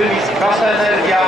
byliście, wasza energia.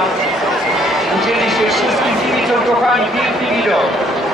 Udzieliście wszystkim kibicom, kochani, piękny widok.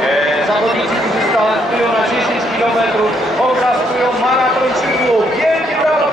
E, zawodnicy, którzy startują na 10 km, obrazkują maratończyków. Wielkie brawo!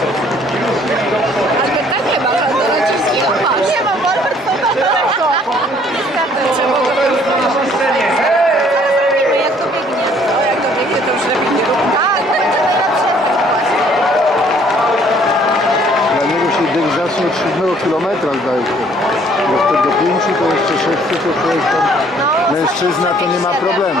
Mężczyzna, to nie ma problemu.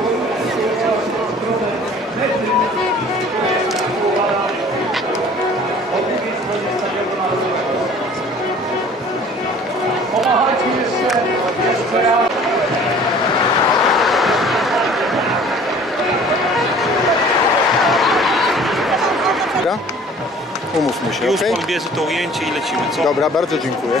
Umówmy się, Już okej? pan bierze to ujęcie i lecimy, co? Dobra, bardzo dziękuję.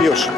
Już.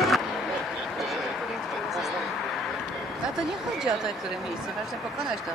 A to nie chodzi o to, które miejsce. Ważne pokonać to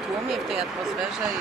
w tłumie, w tej atmosferze. I...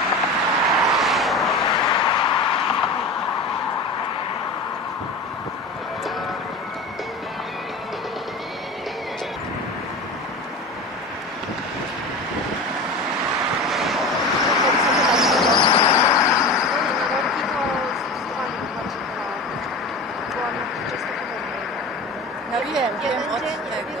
wiem, wiem od tego,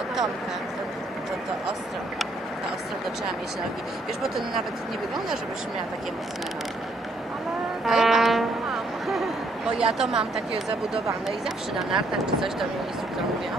od Tomka. To, to, to ostro, to ostro to trzeba mieć nogi. Wiesz, bo to nawet nie wygląda, żebyś miała takie mocne nogi. Ale ja mam. Bo ja to mam takie zabudowane i zawsze na nartach czy coś to mi instruktor mówi, a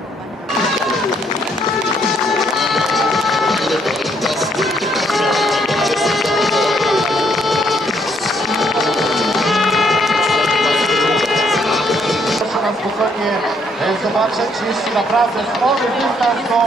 popatrz. Proszę na spokojnie e, zobaczyć, jest naprawdę spory dystans do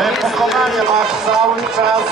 e, pokonania. Masz cały czas,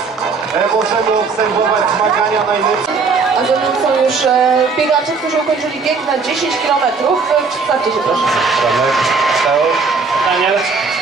e, możemy obserwować zmagania najlepszych. A ze mną są już e, biegacze, którzy ukończyli bieg na 10 km. Przedstawcie się proszę.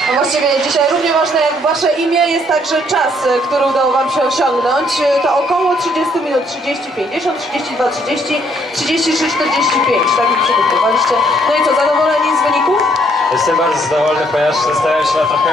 No właściwie dzisiaj równie ważne jak wasze imię jest także czas, e, który udało wam się osiągnąć. E, To około 30 minut, 30, 50, 32, 30, 33, 45. Tak mi przygotowaliście. No i co, zadowoleni z wyników? Jestem bardzo zadowolony, ponieważ zastanawiam się na trochę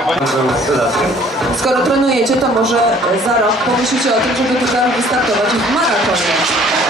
dodatkiem. Skoro trenujecie, to może za rok pomyślicie o tym, żeby tutaj wystartować w maratonie.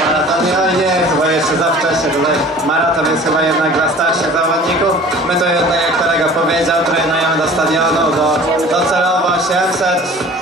Maraton nie, nie, chyba jeszcze za wcześnie. Tutaj maraton jest chyba jednak dla starszych zawodników. My to jednak, jak kolega powiedział, trenujemy do stadionu, do, docelowo 800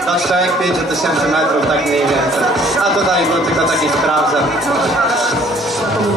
do 3-5 tysięcy metrów, tak mniej więcej. A tutaj był tylko taki sprawdzam.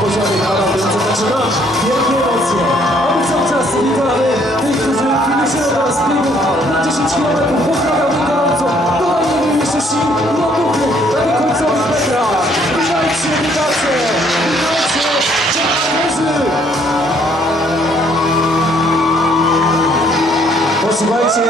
Poziomie Posłuchajcie,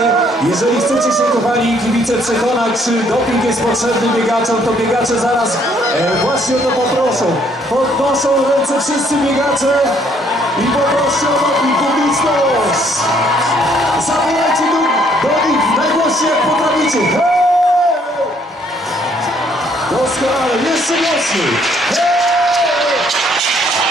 jeżeli chcecie się, kochani kibice, przekonać, czy doping jest potrzebny biegaczom, to biegacze zaraz e, właśnie o to poproszą. Podnoszą ręce wszyscy biegacze i poproszę o doping publiczność. Zawołajcie do, do nich najgłośniej jak potraficie. Hej!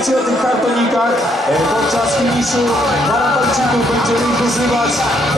Pamiętajcie o tych kartonikach. E, Podczas finiszu maratończyków będziemy ich używać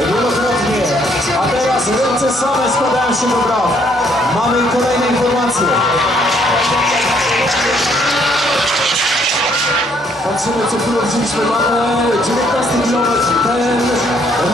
wielokrotnie. A teraz ręce same składają się do braw. Mamy kolejne informacje. Patrzymy co chwilę wzięliśmy, mamy 19 km, ten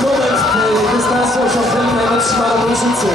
moment e, dystansu osiągnęli najlepsi maratończycy.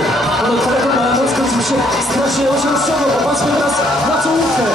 Ponad maraton skończył się strasznie osiążono, popatrzmy teraz na czołówkę.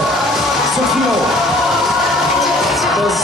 Co chwilą.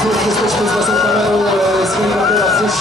Teraz znów jesteśmy z naszą kamerą z helikoptera gdzieś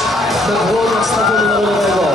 nad dłonią Stadionu Narodowego.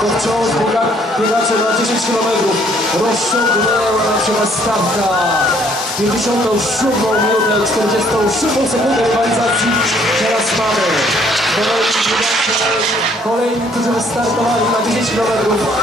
To wciąż biega, biegacze na 10 km. Rozciągnęła nam się stawka. 57 minutę, 47 sekundę rywalizacji. Teraz mamy kolejni którzy wystartowali na 10 km.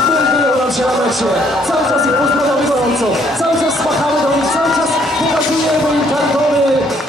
Wyrwują nam się na mecie. Cały czas ich pozdrawiamy gorąco. Cały czas machamy do nich, cały czas pokazujemy im kartony.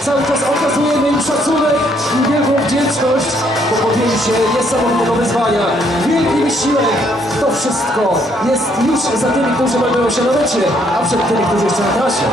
Cały czas okazujemy im szacunek i wielką wdzięczność, bo podjęli się niesamowitego wyzwania. Wielki wysiłek to wszystko jest już za tymi, którzy będą się na mecie, a przed tymi, którzy jeszcze na trasie.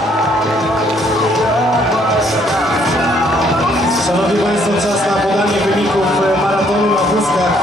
Szanowni Państwo, czas na podanie wyników e, maratonu na wózkach.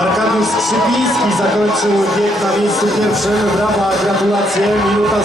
Arkadiusz Skrzypiński zakończył bieg na miejscu pierwszym. Brawa, gratulacje. Minuta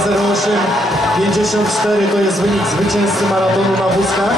08.54 to jest wynik zwycięzcy maratonu na wózkach.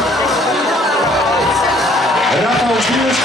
Rafał Wilk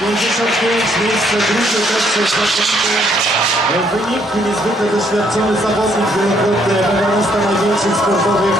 55, miejsce drugie, trzecie, czwarte. Wynik niezwykle doświadczony zawodnik, wielokrotny medalista największych sportowych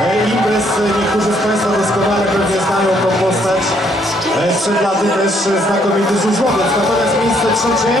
e, imprez. Niektórzy z Państwa doskonale pewnie znają tą postać. E, Przed laty też znakomity żużlowiec. Natomiast miejsce trzecie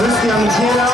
Krystian Giera.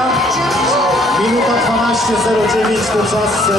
Minuta 12.09 to czas e,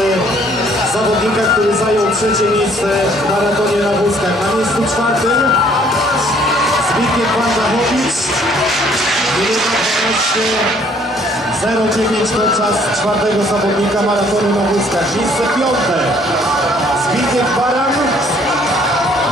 zawodnika, który zajął trzecie miejsce w maratonie na wózkach. Na miejscu czwartym Zbigniew Wandachowicz. Minuta 12.09 to czas czwartego zawodnika maratonu na wózkach. Miejsce piąte Zbigniew Baran.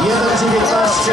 1.19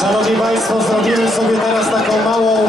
Szanowni Państwo, zrobimy sobie teraz taką małą,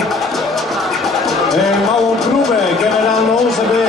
e, małą próbę generalną, żeby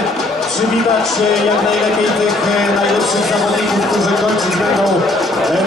przywitać e, jak najlepiej tych e, najlepszych zawodników, którzy kończyć będą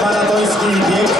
maratoński bieg.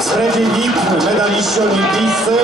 Freddy Lip, medaliści olimpijscy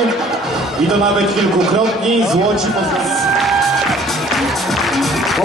i to nawet kilkukrotni, złoci.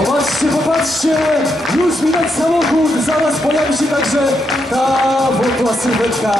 Popatrzcie, popatrzcie! Już widać samochód! Zaraz pojawi się także ta wątła sylwetka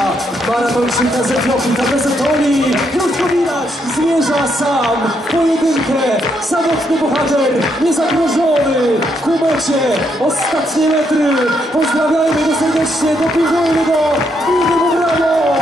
maratończyka z Etiopii, Tadeze Toli! Już go widać! Zmierza sam w pojedynkę! Samotny bohater, niezagrożony! Ku mecie! Ostatnie metry! Pozdrawiajmy go serdecznie, dopingujmy go! Bijmy mu brawo!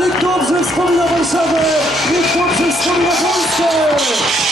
Niech dobrze wspomina Warszawę! Niech dobrze wspomina Polskę!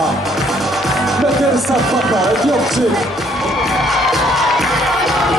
KTZT! A teraz na mecie melduje się Emil Patryk Kiewińska! Rekordzista Polski z czasem 2.07.39 jest na mecie Orlen Łąk z Polaków i Szerojak jako czwarty. Jest i Bacha, Metersa Bacha, Etiopczyk.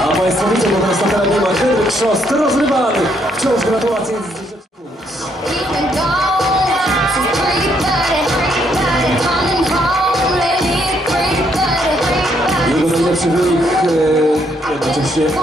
A Państwo widzą, bo teraz na terenie ma Henryk Szost, rozrywany. Wciąż gratulacje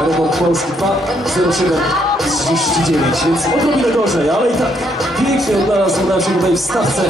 rekord Polski 2.07.39, więc odrobinę gorzej, ale i tak pięknie odnalazł nam się tutaj w stawce,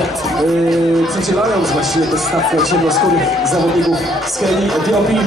przecielając właściwie tę stawkę ciemnoskórych zawodników z Kenii, Etiopii.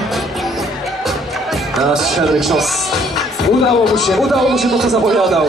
Nasz Henryk Szos. Udało mu się, udało mu się to, co zapowiadał.